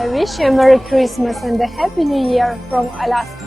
I wish you a Merry Christmas and a Happy New Year from Alaska.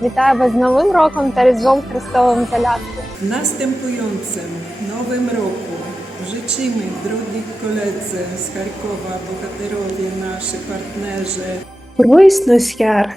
Witаю Was z Nowym Rokiem та Різдвом Христовим з Аляски. Następującym Nowym Roku życzymy, drogi koledzy z Charkowa, bohaterowie, nasi partnerzy, Frohes neues Jahr.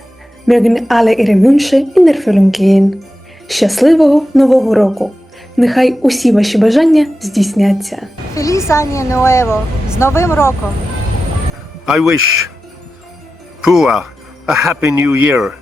Mögen alle ihre Wünsche in Erfüllung gehen. Щасливого Нового року! Нехай усі ваші бажання здійсняться. Feliz Año Nuevo! З Новим роком! I wish Pua a happy new year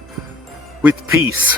with peace.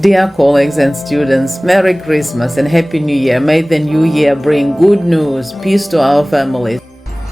Dear colleagues and students, Merry Christmas and Happy New Year. May the new year bring good news, peace to our families.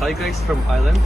Hi guys from Ireland.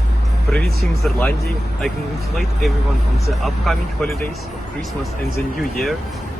Привіт всім з Ірландії. I congratulate everyone on the upcoming holidays of Christmas and the New Year.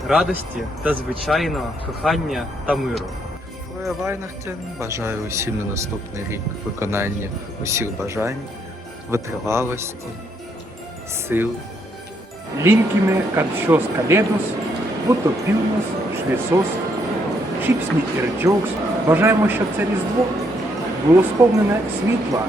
Радості та звичайно кохання та миру. Фроя Вайнахтен бажаю усім на наступний рік виконання усіх бажань, витривалості, сил. Kalėdos būtų pilnos šviesos, šypsні ir džiaugs. Бажаємо, щоб це різдво було сповнене світла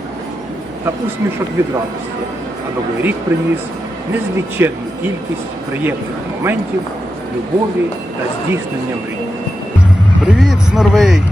та усмішок від радості, а новий рік приніс незліченну кількість приємних моментів, любові та здійснення мрій. Привіт з Норвегії!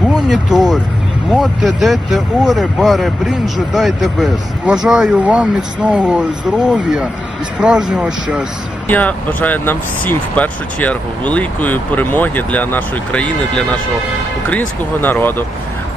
Кунітор! Мотте дете оре, баре брінжу дайте без. Бажаю вам міцного здоров'я і справжнього щастя. Я бажаю нам всім в першу чергу великої перемоги для нашої країни, для нашого українського народу.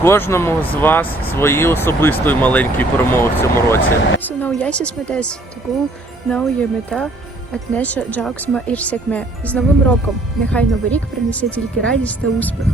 Кожному з вас свої особистої маленької перемоги в цьому році. Сунауясіс метес тагу нау мета атнеша джауксма ірсекме. З Новим роком! Нехай новий рік принесе тільки радість та успіх.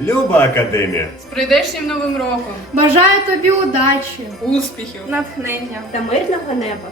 Люба академія! З прийдешнім новим роком! Бажаю тобі удачі, Успіхів! натхнення та мирного неба.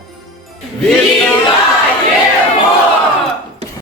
Вітаю!